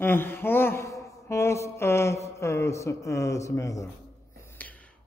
Uh, uh, uh, Samantha.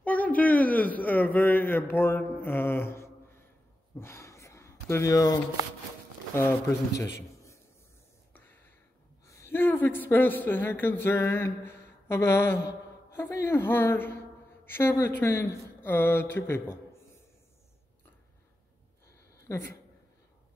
Welcome to this uh, very important uh, video uh, presentation. You have expressed a concern about having your heart shared between uh, two people. If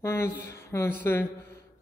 when I say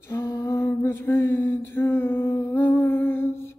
Torn between two lovers.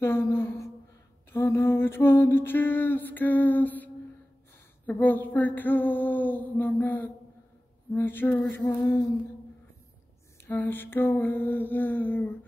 Don't know, don't know which one to choose, cause they're both pretty cool, and I'm not, I'm not sure which one I should go with.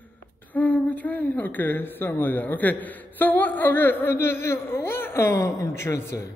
Torn between, okay, something like that. Okay, so what, okay, uh, what uh, I'm trying to say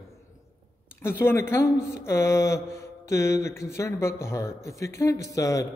is when it comes uh, to the concern about the heart, if you can't decide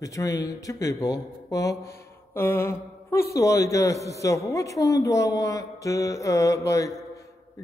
between two people, well, uh, first of all, you gotta ask yourself, which one do I want to, uh, like,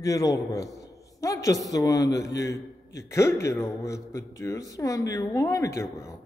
get old with? Not just the one that you you could get old with, but just the one you want to get well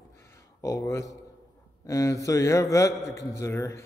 old with. And so you have that to consider.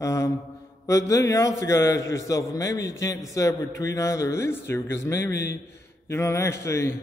Um, but then you also got to ask yourself, maybe you can't decide between either of these two because maybe you don't actually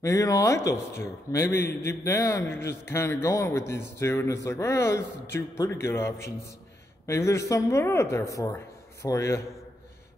Maybe you don't like those two. Maybe deep down you're just kind of going with these two, and it's like, well, these are two pretty good options. Maybe there's something better out there for for you.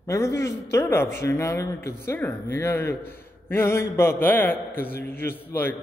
Maybe there's a third option you're not even considering. You gotta you gotta think about that because you just like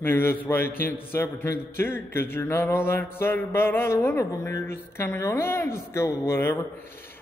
maybe that's why you can't decide between the two because you're not all that excited about either one of them. You're just kind of going, ah, just go with whatever.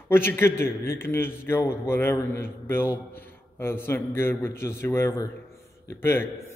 What you could do, you can just go with whatever and just build uh, something good with just whoever you pick.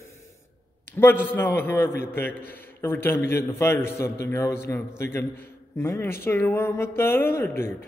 But just know whoever you pick, every time you get in a fight or something, you're always going to be thinking, maybe I should have went with that other dude.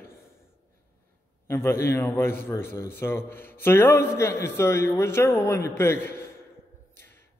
And you know, vice versa. So, so you're always going. to So, you, whichever one you pick,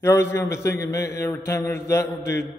you're always going to be thinking. maybe Every time there's that dude,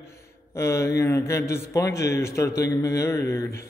uh, you know, kind of disappoints you, you start thinking, maybe the other dude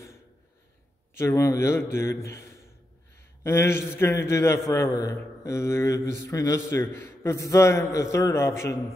should have went with the other dude. And you're just going to do that forever. Between those two. But if you find a third option,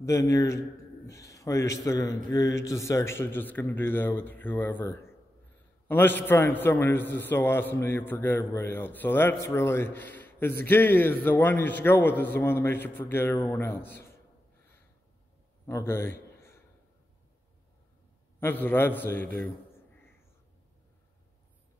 then you're, well, you're still to, you're just actually just to do that with whoever. Unless you find someone who's just so awesome that you forget everybody else. So that's really, is the key is the one you should go with is the one that makes you forget everyone else. Okay. That's what I'd say you do.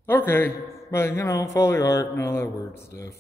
Okay, but you know, follow your heart and all that weird stuff.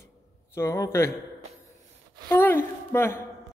So, okay. All right, bye.